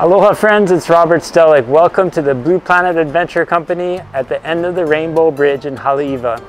Aloha friends, it's Robert Stehlik. Welcome to the Blue Planet Adventure Company at the end of the Rainbow Bridge in Haleiwa.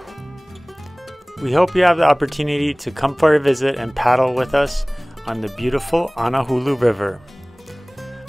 We hope you have the opportunity to come for a visit and paddle with us on the beautiful Anahulu River.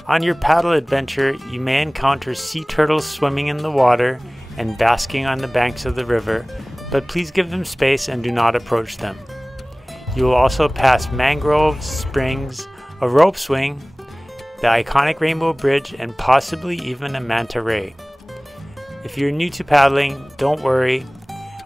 On your paddle adventure, you may encounter sea turtles swimming in the water and basking on the banks of the river, but please give them space and do not approach them. You will also pass mangroves, springs, a rope swing, the iconic Rainbow Bridge, and possibly even a manta ray. If you're new to paddling, don't worry.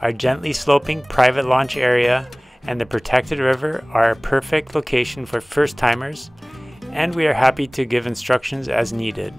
Our gently sloping private launch area and the protected river are a perfect location for first timers, and we are happy to give instructions as needed.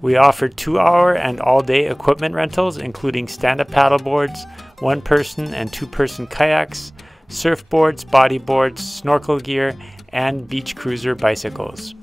We offer two hour and all day equipment rentals, including stand up paddleboards, one person and two person kayaks, surfboards, bodyboards, snorkel gear, and beach cruiser bicycles.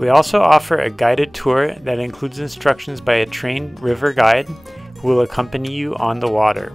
We also offer a guided tour that includes instructions by a trained river guide who will accompany you on the water.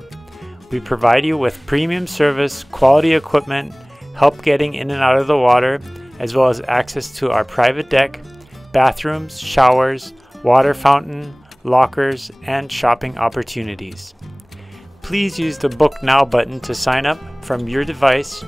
We provide you with premium service, quality equipment, help getting in and out of the water, as well as access to our private deck, bathrooms, showers, water fountain, lockers, and shopping opportunities. Please use the Book Now button to sign up from your device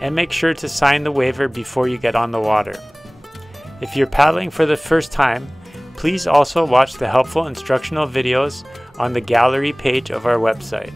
and make sure to sign the waiver before you get on the water. If you're paddling for the first time, please also watch the helpful instructional videos on the gallery page of our website.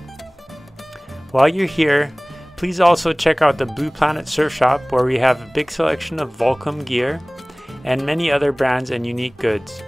While you're here, please also check out the Blue Planet Surf Shop where we have a big selection of Volcom gear and many other brands and unique goods,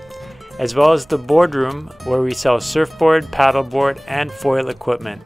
as well as the boardroom where we sell surfboard, paddleboard, and foil equipment.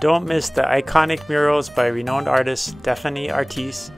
Don't miss the iconic murals by renowned artist Stephanie Artis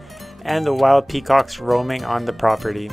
and the wild peacocks roaming on the property.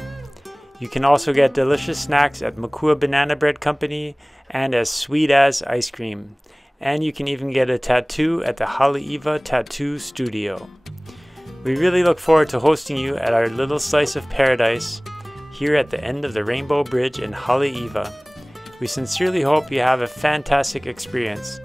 You can also get delicious snacks at Makua Banana Bread Company and as sweet as ice cream. And you can even get a tattoo at the Haleiwa Tattoo Studio. We really look forward to hosting you at our little slice of paradise here at the end of the Rainbow Bridge in Haleiwa. We sincerely hope you have a fantastic experience.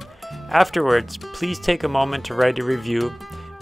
Afterwards, please take a moment to write a review.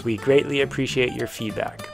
We greatly appreciate your feedback.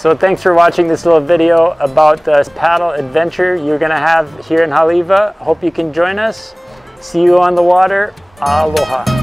So thanks for watching this little video about the paddle adventure you're to have here in Haleiwa. Hope you can join us. See you on the water. Aloha.